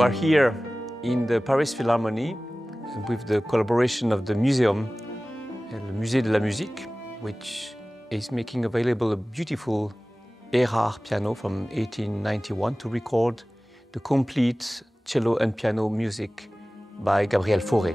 We're here in the Paris Philharmonie with the collaboration of the museum, uh, the Musée de la Musique, which is making available a beautiful Erard piano from 1891 to record the complete cello and piano music by Gabriel Fauré.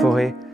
Fauré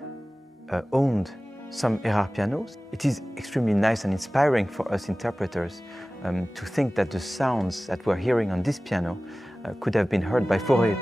uh, owned some Erard pianos. It is extremely nice and inspiring for us interpreters um, to think that the sounds that we're hearing on this piano uh, could have been heard by Fauré.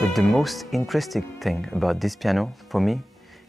But the most interesting thing about this piano, for me,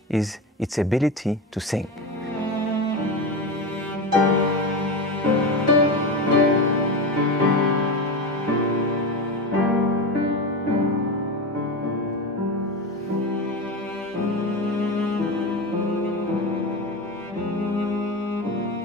is its ability to sing.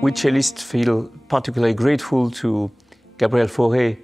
We cellists feel particularly grateful to Gabriel Fauré,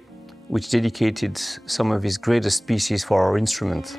which dedicated some of his greatest pieces for our instrument.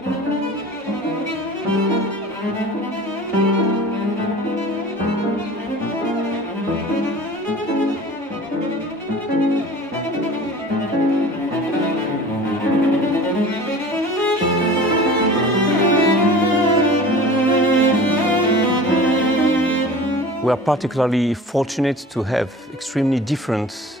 We are particularly fortunate to have extremely different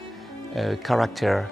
uh, character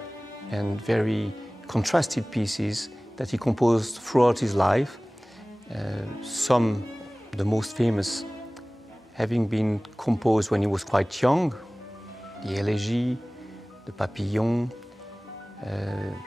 and very contrasted pieces that he composed throughout his life. Uh, some, the most famous, having been composed when he was quite young, the Elegy, the Papillon, uh,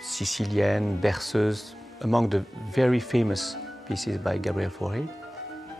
Sicilienne, Berceuse, among the very famous pieces by Gabriel Fauré.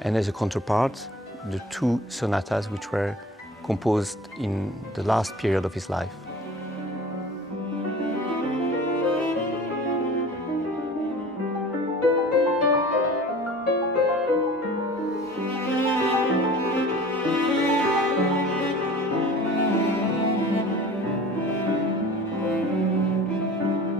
And as a counterpart, the two sonatas which were composed in the last period of his life.